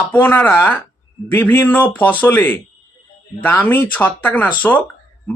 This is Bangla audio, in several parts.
আপনারা বিভিন্ন ফসলে দামি ছত্রাকনাশক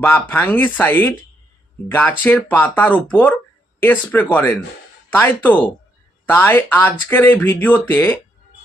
বা ফাঙ্গিসাইড গাছের পাতার উপর স্প্রে করেন। তাই তো? তাই আজকের এই ভিডিওতে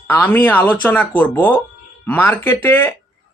আমি আলোচনা করব মার্কেটে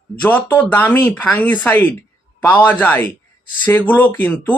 যত দামি ফাঙ্গিসাইড পাওয়া যায়, সেগুলো কিন্তু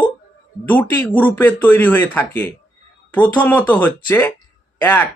দুটি গ্রুপে তৈরি হয়ে থাকে। প্রথমত হচ্ছে এক,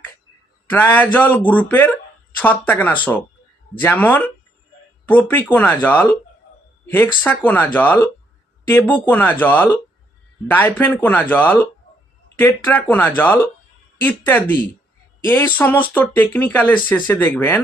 ট্রায়াজল গ্রুপের ছত্রাকনাশক, যেমন propiconazole hexaconazole tebuconazole propiconazole, hexaconazole, tebuconazole, difenoconazole, tetraconazole ইত্যাদি। এই সমস্ত টেকনিক্যালের শেষে দেখবেন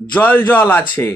জল জল আছে,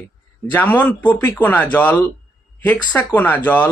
যেমন পপিকোনা জল হেক্সাকোনা প্রপিকোনাজল, হেক্সাকোনাজল,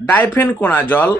ডাইফেনকোনাজল।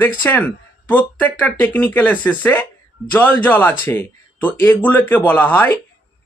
দেখছেন? প্রত্যেকটা টেকনিক্যালের শেষে জল জল আছে। তো এগুলোকে বলা হয়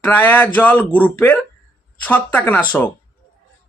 ট্রায়াজল গ্রুপের ছত্রাকনাশক।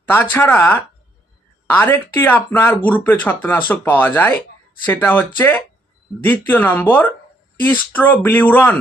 তাছাড়া আরেকটি আপনার গ্রুপে ছত্রনাশক পাওয়া যায়, সেটা হচ্ছে দ্বিতীয় নম্বর ইস্ট্রোবিলিউরন।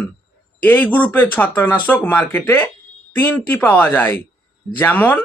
এই গ্রুপের ছত্রাকনাশক মার্কেটে তিনটি পাওয়া যায়, যেমন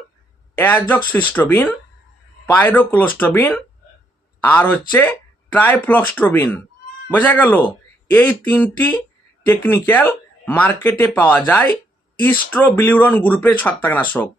অ্যাজক্সিস্ট্রোবিন পাইরোক্লোস্ট্রোবিন আর হচ্ছে ট্রাইফ্লক্সট্রোবিন বোঝা গেল, এই তিনটি টেকনিক্যাল মার্কেটে পাওয়া যায় ইস্ট্রোবিলিউরন গ্রুপের ছত্রাকনাশক।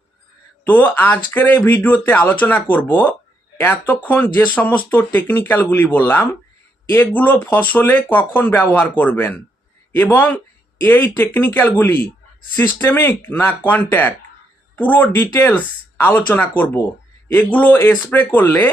তো আজকের এই ভিডিওতে আলোচনা করব এতক্ষণ যে সমস্ত টেকনিক্যালগুলি বললাম, এগুলো ফসলে কখন ব্যবহার করবেন এবং এই টেকনিক্যালগুলি সিস্টেমিক না কন্ট্যাক্ট পুরো ডিটেলস আলোচনা করব। এগুলো স্প্রে করলে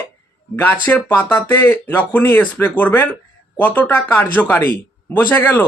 গাছের পাতাতে যখনই স্প্রে করবেন, কতটা কার্যকারী, বোঝা গেল?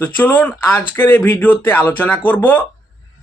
তো চলুন আজকের এই ভিডিওতে আলোচনা করব।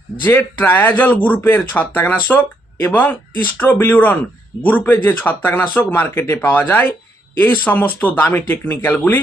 যে ট্রায়াজল গ্রুপের ছত্রাকনাশক এবং ইস্ট্রোবিলিউরন গ্রুপের যে ছত্রাকনাশক মার্কেটে পাওয়া যায়, এই সমস্ত দামি টেকনিক্যালগুলি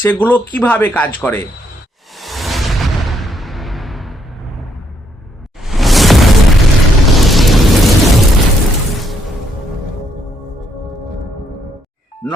সেগুলো কীভাবে কাজ করে?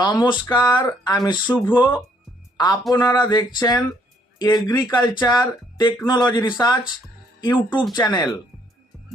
নমস্কার, আমি শুভ। আপনারা দেখছেন agriculture technology research YouTube channel.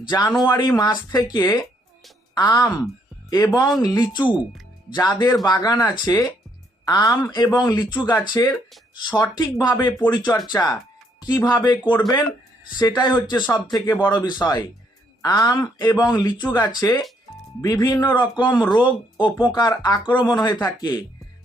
জানুয়ারি মাস থেকে আম এবং লিচু, যাদের বাগান আছে, আম এবং লিচু গাছের সঠিকভাবে পরিচর্যা কীভাবে করবেন, সেটাই হচ্ছে সব থেকে বড় বিষয়। আম এবং লিচু গাছে বিভিন্ন রকম রোগ ও পোকার আক্রমণ হয়ে থাকে।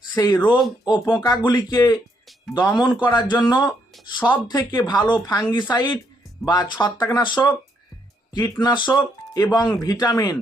সেই রোগ ও পোকাগুলিকে দমন করার জন্য সব থেকে ভালো ফাঙ্গিসাইড বা ছত্রাকনাশক, কীটনাশক এবং ভিটামিন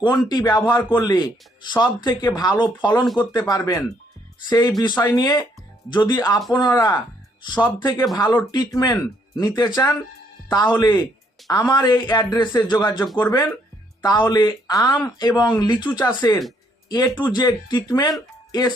কোনটি ব্যবহার করলে সব থেকে ভালো ফলন করতে পারবেন? সেই বিষয় নিয়ে যদি আপনারা সব থেকে ভালো ট্রিটমেন্ট নিতে চান, তাহলে আমার এই অ্যাড্রেসে যোগাযোগ করবেন। তাহলে আম এবং লিচু চাষের A to Z treatment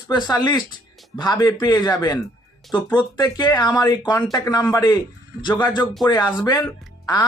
specialist ভাবে পেয়ে যাবেন। তো প্রত্যেকে আমার এই কন্ট্যাক্ট নাম্বারে যোগাযোগ করে আসবেন।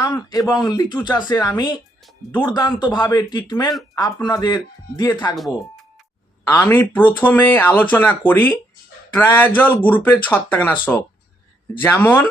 আম এবং লিচু চাষের আমি দুর্দান্তভাবে ট্রিটমেন্ট আপনাদের দিয়ে থাকব। আমি প্রথমে আলোচনা করি ট্রায়াজল গ্রুপের ছত্রাকনাশক, যেমন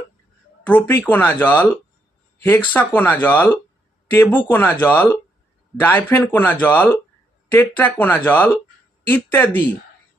propiconazole hexaconazole tebuconazole difenoconazole tetraconazole ইত্যাদি।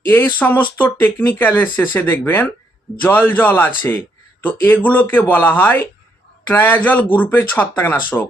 এই সমস্ত টেকনিক্যালের শেষে দেখবেন জল জল আছে। তো এগুলোকে বলা হয় ট্রায়াজল গ্রুপের ছত্রাকনাশক।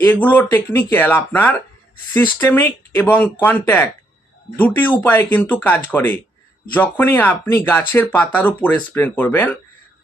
এগুলো টেকনিক্যাল আপনার সিস্টেমিক এবং কন্ট্যাক্ট দুটি উপায়ে কিন্তু কাজ করে। যখনই আপনি গাছের পাতার উপর স্প্রে করবেন,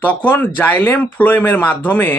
তখন জাইলেম ফ্লোয়েমের মাধ্যমে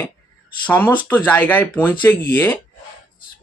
সমস্ত জায়গায় পৌঁছে গিয়ে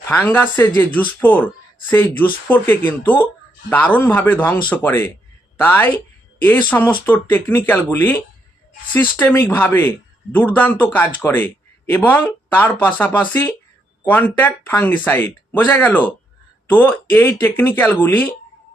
ফাঙ্গাসের যে জুসফোর সেই জুসফোরকে কিন্তু দারুণভাবে ধ্বংস করে। তাই এই সমস্ত টেকনিক্যালগুলি সিস্টেমিকভাবে দুর্দান্ত কাজ করে এবং তার পাশাপাশি কন্ট্যাক্ট ফাঙ্গিসাইড বোঝা গেল? তো এই টেকনিক্যালগুলি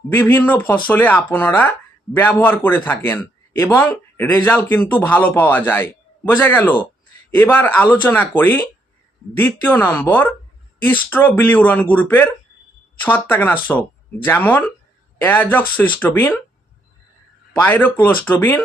বিভিন্ন ফসলে আপনারা ব্যবহার করে থাকেন এবং রেজাল্ট কিন্তু ভালো পাওয়া যায়। বোঝা গেল? এবার আলোচনা করি দ্বিতীয় নম্বর ইস্ট্রোবিলিউরন গ্রুপের ছত্রাকনাশক, যেমন অ্যাজক্সিস্টোবিন, পাইরোক্লোস্টোবিন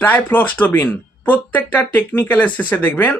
ট্রাইফ্লক্সটোবিন। প্রত্যেকটা টেকনিক্যালের শেষে দেখবেন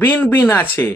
বিন বিন আছে।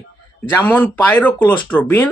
যেমন পাইরোক্লোস্ট্রোবিন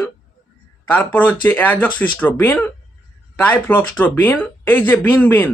তারপর হচ্ছে অ্যাজক্সিস্ট্রোবিন টাইফ্লক্সট্রোবিন এই যে বিন বিন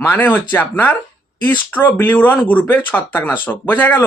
মানে হচ্ছে আপনার ইস্ট্রোবিলিউরন গ্রুপের ছত্রাকনাশক। বোঝা গেল?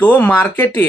তো মার্কেটে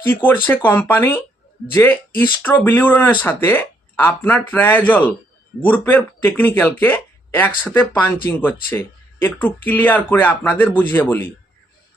কি করছে কোম্পানি যে ইস্ট্রোবিলিউরনের সাথে আপনার ট্রায়াজল গ্রুপের টেকনিক্যালকে একসাথে পাঞ্চিং করছে। একটু ক্লিয়ার করে আপনাদের বুঝিয়ে বলি।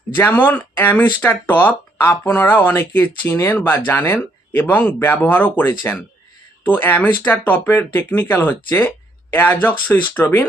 যেমন অ্যামিস্টার টপ আপনারা অনেকে চিনেন বা জানেন এবং ব্যবহারও করেছেন। তো অ্যামিস্টার টপের টেকনিক্যাল হচ্ছে অ্যাজক্সিস্ট্রোবিন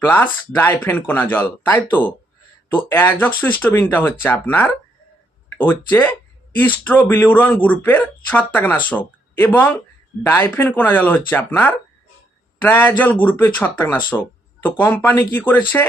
প্লাস ডাইফেনকোনাজল তাই তো? তো অ্যাজক্সিস্ট্রোবিনটা হচ্ছে আপনার হচ্ছে ইস্ট্রোবিলিউরন গ্রুপের ছত্রাকনাশক এবং ডাইফেনকোনাজল হচ্ছে আপনার ট্রায়াজল গ্রুপের ছত্রাকনাশক। তো কোম্পানি কি করেছে?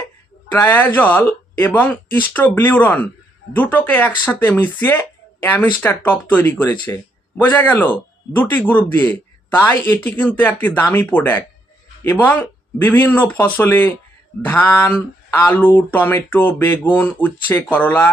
ট্রায়াজল এবং ইস্ট্রোব্লিউরন দুটোকে একসাথে মিশিয়ে অ্যামিস্টার টপ তৈরি করেছে। বোঝা গেল দুটি গ্রুপ দিয়ে। তাই এটি কিন্তু একটি দামি প্রোডাক্ট এবং বিভিন্ন ফসলে ধান, আলু, টমেটো, বেগুন, উচ্ছে, করলা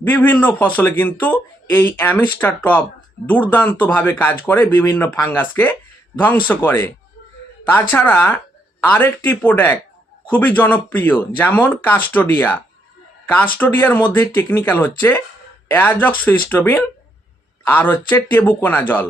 বিভিন্ন ফসলে কিন্তু এই অ্যামিস্টার টপ দুর্দান্তভাবে কাজ করে, বিভিন্ন ফাঙ্গাসকে ধ্বংস করে। তাছাড়া আরেকটি প্রোডাক্ট খুবই জনপ্রিয়, যেমন কাস্টোডিয়া। কাস্টোডিয়ার মধ্যে টেকনিক্যাল হচ্ছে অ্যাজক্সিস্টোবিন আর হচ্ছে টেবুকোনা জল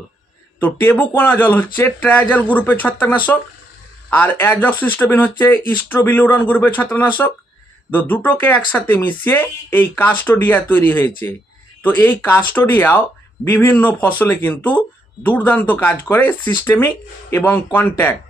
তো টেবুকোনা জল হচ্ছে ট্রায়াজল গ্রুপের ছত্রাকনাশক আর অ্যাজক্সিস্টোবিন হচ্ছে ইস্ট্রোবিলুরন গ্রুপের ছত্রাকনাশক। তো দুটোকে একসাথে মিশিয়ে এই কাস্টোডিয়া তৈরি হয়েছে। তো এই কাস্টোডিয়াও বিভিন্ন ফসলে কিন্তু দুর্দান্ত কাজ করে সিস্টেমিক এবং কন্ট্যাক্ট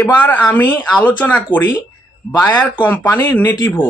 এবার আমি আলোচনা করি বায়ার কোম্পানির নেটিভো।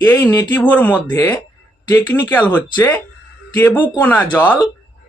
এই নেটিভোর মধ্যে টেকনিক্যাল হচ্ছে টেবুকোনা জল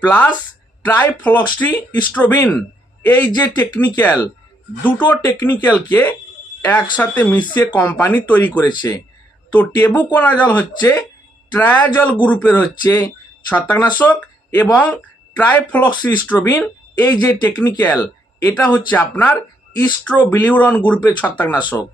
প্লাস ট্রাইফ্লক্সি স্ট্রোবিন। এই যে টেকনিক্যাল, দুটো টেকনিক্যালকে একসাথে মিশিয়ে কোম্পানি তৈরি করেছে। তো টেবুকোনা জল হচ্ছে ট্রায়াজল গ্রুপের হচ্ছে ছত্রাকনাশক এবং ট্রাইফ্লক্সিস্ট্রোবিন এই যে টেকনিক্যাল, এটা হচ্ছে আপনার ইস্ট্রোবিলিউরন গ্রুপের ছত্রাকনাশক।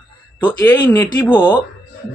তো এই নেটিভো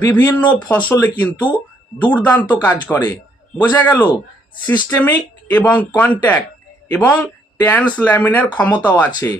বিভিন্ন ফসলে কিন্তু দুর্দান্ত কাজ করে। বোঝা গেল সিস্টেমিক এবং কন্ট্যাক্ট এবং ট্যান্সল্যামিনের ক্ষমতাও আছে।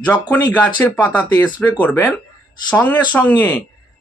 যখনই গাছের পাতাতে স্প্রে করবেন, সঙ্গে সঙ্গে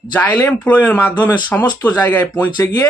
জাইলেম ফ্লোয়ের মাধ্যমে সমস্ত জায়গায় পৌঁছে গিয়ে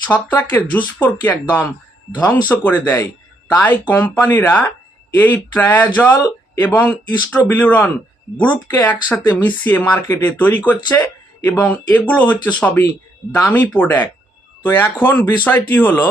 ছত্রাকের জুসফোরকে একদম ধ্বংস করে দেয়। তাই কোম্পানিরা এই ট্রায়াজল এবং ইস্ট্রোবিলিউরন গ্রুপকে একসাথে মিশিয়ে মার্কেটে তৈরি করছে এবং এগুলো হচ্ছে সবই দামি প্রোডাক্ট তো এখন বিষয়টি হলো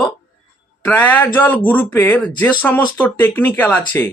ট্রায়াজল গ্রুপের যে সমস্ত টেকনিক্যাল আছে,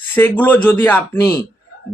সেগুলো যদি আপনি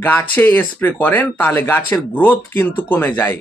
গাছে স্প্রে করেন, তাহলে গাছের গ্রোথ কিন্তু কমে যায়।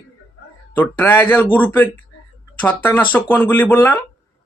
তো ট্রায়াজল গ্রুপের ছত্রাকনাশক কোনগুলি বললাম?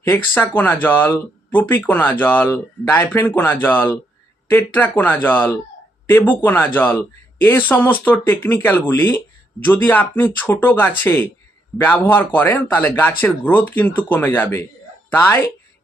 হেক্সাকোনা জল প্রপিকোনা জল ডাইফেনকোনা জল টেট্রাকোনা জল টেবুকোনা জল এই সমস্ত টেকনিক্যালগুলি যদি আপনি ছোট গাছে ব্যবহার করেন, তাহলে গাছের গ্রোথ কিন্তু কমে যাবে। তাই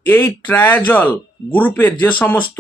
এই ট্রায়াজল গ্রুপের যে সমস্ত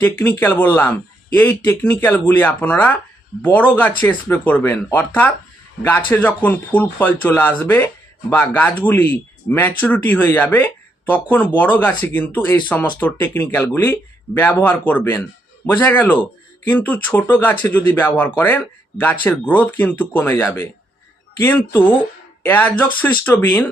টেকনিক্যাল বললাম, এই টেকনিক্যালগুলি আপনারা বড় গাছে স্প্রে করবেন। অর্থাৎ গাছে যখন ফুল ফল চলে আসবে বা গাছগুলি ম্যাচুরিটি হয়ে যাবে, তখন বড় গাছে কিন্তু এই সমস্ত টেকনিক্যালগুলি ব্যবহার করবেন। বোঝা গেল? কিন্তু ছোট গাছে যদি ব্যবহার করেন, গাছের গ্রোথ কিন্তু কমে যাবে। কিন্তু অ্যাজক্সিস্টোবিন,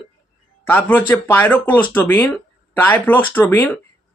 তারপর হচ্ছে পাইরোক্লোস্টোবিন টাইফ্লক্সট্রোবিন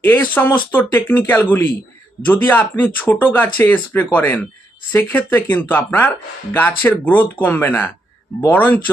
এই সমস্ত টেকনিক্যালগুলি যদি আপনি ছোট গাছে স্প্রে করেন, সেক্ষেত্রে কিন্তু আপনার গাছের গ্রোথ কমবে না। বরঞ্চ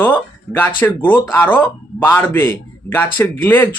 গাছের গ্রোথ আরও বাড়বে, গাছের গ্লেজ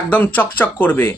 একদম চকচক করবে।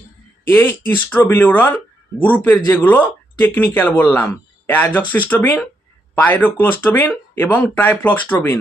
এই ইস্ট্রোবিলিউরন গ্রুপের যেগুলো টেকনিক্যাল বললাম অ্যাজক্সিস্টোবিন পাইরোক্লোস্টোবিন এবং ট্রাইফ্লক্সট্রোবিন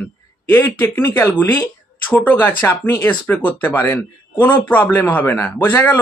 এই টেকনিক্যালগুলি ছোট গাছে আপনি স্প্রে করতে পারেন, কোনো প্রবলেম হবে না। বোঝা গেল?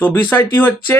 তো বিষয়টি হচ্ছে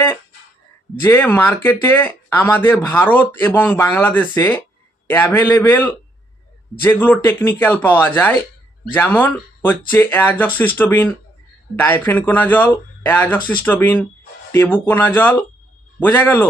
যে মার্কেটে আমাদের ভারত এবং বাংলাদেশে অ্যাভেলেবেল যেগুলো টেকনিক্যাল পাওয়া যায়, যেমন হচ্ছে অ্যাজক্সিস্টোবিন ডাইফেনকোনাজল অ্যাজক্সিস্টোবিন টেবুকোনাজল। বোঝা গেল?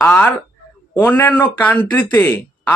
আর অন্যান্য কান্ট্রিতে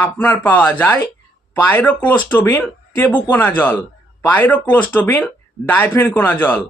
আপনার পাওয়া যায় পাইরোক্লোস্টোবিন টেবুকোনাজল, পাইরোক্লোস্টোবিন ডাইফেনকোনাজল।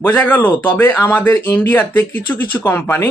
বোঝা গেল, তবে আমাদের ইন্ডিয়াতে কিছু কিছু কোম্পানি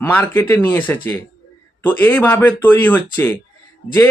মার্কেটে নিয়ে এসেছে। তো এইভাবে তৈরি হচ্ছে যে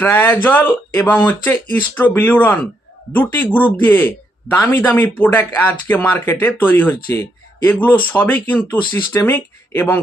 ট্রায়াজল এবং হচ্ছে ইস্ট্রোবিলিউরন দুটি গ্রুপ দিয়ে দামি দামি প্রোডাক্ট আজকে মার্কেটে তৈরি হচ্ছে। এগুলো সবই কিন্তু সিস্টেমিক এবং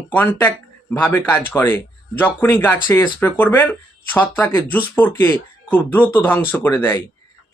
কন্ট্যাক্টভাবে কাজ করে। যখনই গাছে স্প্রে করবেন, ছত্রাকে জুসপোরকে খুব দ্রুত ধ্বংস করে দেয়।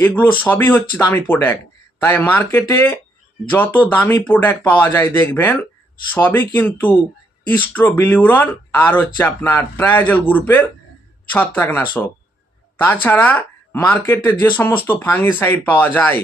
এগুলো সবই হচ্ছে দামি প্রোডাক্ট তাই মার্কেটে যত দামি প্রোডাক্ট পাওয়া যায় দেখবেন, সবই কিন্তু ইস্ট্রোবিলিউরন আর হচ্ছে আপনার ট্রায়াজল গ্রুপের ছত্রাকনাশক। তাছাড়া মার্কেটে যে সমস্ত ফাঙ্গিসাইড পাওয়া যায়,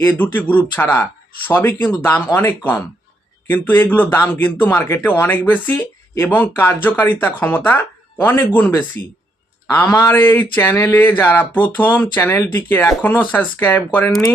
এ দুটি গ্রুপ ছাড়া সবই কিন্তু দাম অনেক কম। কিন্তু এগুলোর দাম কিন্তু মার্কেটে অনেক বেশি এবং কার্যকারিতা ক্ষমতা অনেক গুণ বেশি। আমার এই চ্যানেলে যারা প্রথম, চ্যানেলটিকে এখনও সাবস্ক্রাইব করেননি,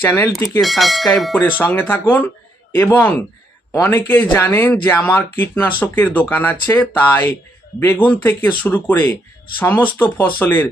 চ্যানেলটিকে সাবস্ক্রাইব করে সঙ্গে থাকুন এবং অনেকেই জানেন যে আমার কীটনাশকের দোকান আছে, তাই বেগুন থেকে শুরু করে সমস্ত ফসলের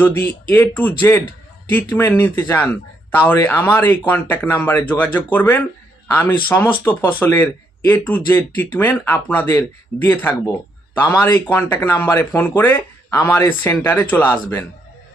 যদি এ টু জেড ট্রিটমেন্ট নিতে চান, তাহলে আমার এই কন্ট্যাক্ট নাম্বারে যোগাযোগ করবেন। আমি সমস্ত ফসলের এ টু জেড ট্রিটমেন্ট আপনাদের দিয়ে থাকব। তো আমার এই কন্ট্যাক্ট নাম্বারে ফোন করে আমার এই সেন্টারে চলে আসবেন।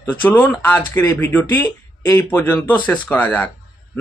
তো চলুন আজকের এই ভিডিওটি এই পর্যন্ত শেষ করা যাক।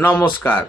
নমস্কার।